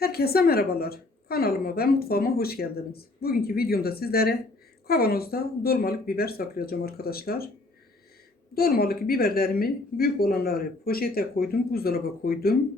Herkese merhabalar. Kanalıma ve mutfağıma hoş geldiniz. Bugünkü videomda sizlere kavanozda dolmalık biber saklayacağım arkadaşlar. Dolmalık biberlerimi büyük olanları poşete koydum, buzdolaba koydum.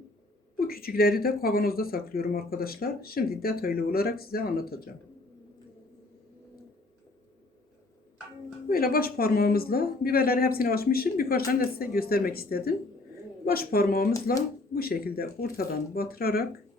Bu küçükleri de kavanozda saklıyorum arkadaşlar. Şimdi detaylı olarak size anlatacağım. Böyle baş parmağımızla biberleri hepsini açmışım. Birkaç tane de size göstermek istedim. Baş parmağımızla bu şekilde ortadan batırarak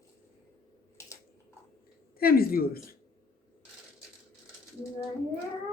temizliyoruz.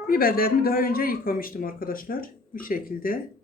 Biberlerimi daha önce yıkamıştım arkadaşlar. Bu şekilde.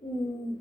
Hmm.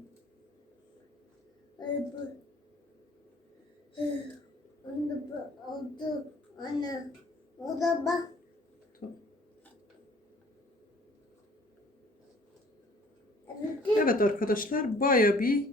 Onu bu oldu. Ana. O da bak. Evet arkadaşlar baya bir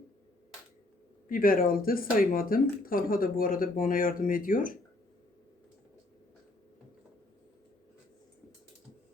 biber aldı. Saymadım. Talha da bu arada bana yardım ediyor.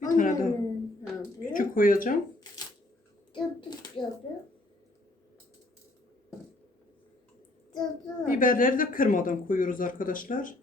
Bir tane daha küçük koyacağım. Biberleri de kırmadan koyuyoruz arkadaşlar.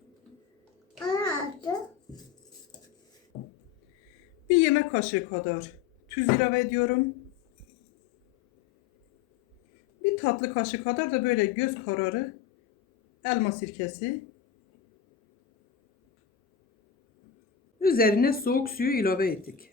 Bir yemek kaşığı kadar tuz ilave ediyorum. Bir tatlı kaşığı kadar da böyle göz kararı elma sirkesi. Üzerine soğuk suyu ilave ettik.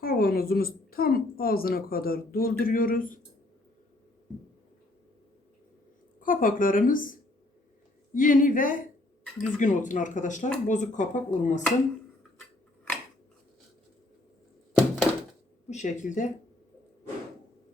Kavanozumuz tam ağzına kadar dolduruyoruz. Kapaklarımız yeni ve düzgün olsun arkadaşlar. Bozuk kapak olmasın. Bu şekilde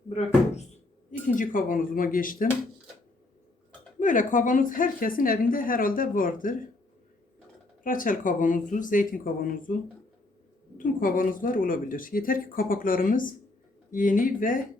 bırakıyoruz. İkinci kavanozuma geçtim. Böyle kavanoz herkesin evinde herhalde vardır. Raçel kavanozu, zeytin kavanozu, tüm kavanozlar olabilir. Yeter ki kapaklarımız yeni ve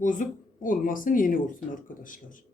bozuk olmasın, yeni olsun arkadaşlar.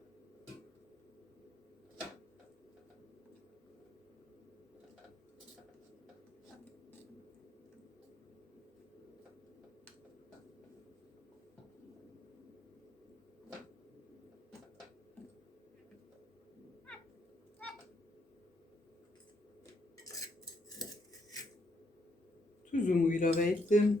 Tuzumu ilave ettim.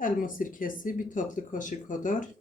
Elma sirkesi bir tatlı kaşık kadar.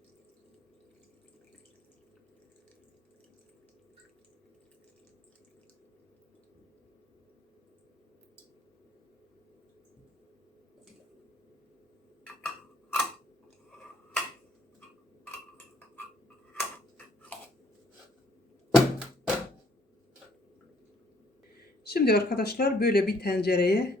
Şimdi arkadaşlar böyle bir tencereye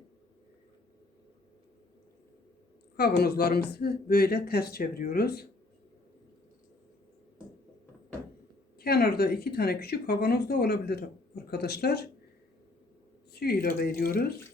kavanozlarımızı böyle ters çeviriyoruz. Kenarda iki tane küçük kavanoz da olabilir arkadaşlar. Suyu ilave ediyoruz.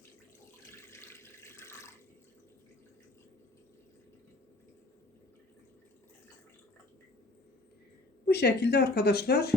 Bu şekilde arkadaşlar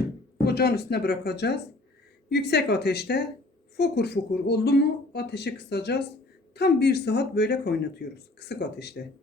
ocağın üstüne bırakacağız. Yüksek ateşte fokur fokur oldu mu ateşi kısacağız. Tam bir saat böyle kaynatıyoruz. Kısık ateşte.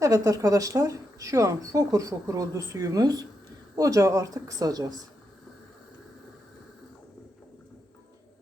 Evet arkadaşlar şu an fokur fokur oldu suyumuz. Ocağı artık kısacağız.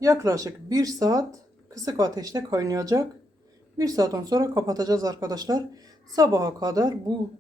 Yaklaşık bir saat kısık ateşte kaynayacak. Bir saatten sonra kapatacağız arkadaşlar. Sabaha kadar bu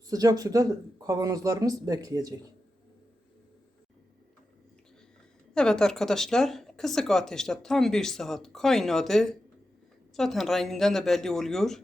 sıcak suda kavanozlarımız bekleyecek. Evet arkadaşlar kısık ateşte tam bir saat kaynadı. Zaten renginden de belli oluyor.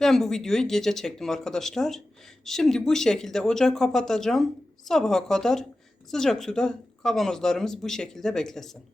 Ben bu videoyu gece çektim arkadaşlar. Şimdi bu şekilde ocağı kapatacağım. Sabaha kadar sıcak suda kavanozlarımız bu şekilde beklesin.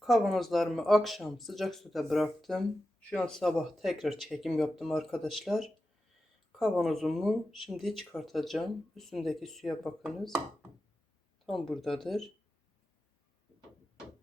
Kavanozlarımı akşam sıcak suda bıraktım. Şu an sabah tekrar çekim yaptım arkadaşlar. Kavanozumu şimdi çıkartacağım. Üstündeki suya bakınız. Tam buradadır.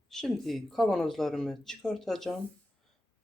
Şimdi kavanozlarımı çıkartacağım.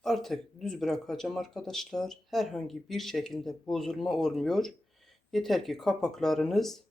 Artık düz bırakacağım arkadaşlar. Herhangi bir şekilde bozulma olmuyor. Yeter ki kapaklarınız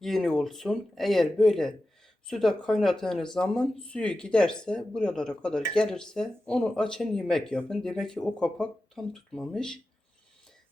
yeni olsun. Eğer böyle suda kaynattığınız zaman suyu giderse buralara kadar gelirse onu açın yemek yapın. Demek ki o kapak tam tutmamış.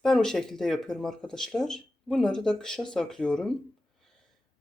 Ben o şekilde yapıyorum arkadaşlar. Bunları da kışa saklıyorum.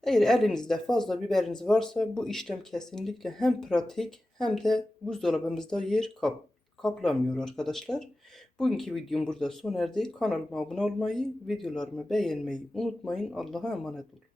Eğer elinizde fazla biberiniz varsa bu işlem kesinlikle hem pratik hem de buzdolabımızda yer kap kaplamıyor arkadaşlar. Bugünkü videom burada sona erdi. Kanalıma abone olmayı, videolarımı beğenmeyi unutmayın. Allah'a emanet olun.